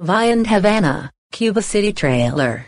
Viand Havana, Cuba City trailer.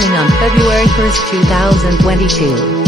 Opening on February 1, 2022.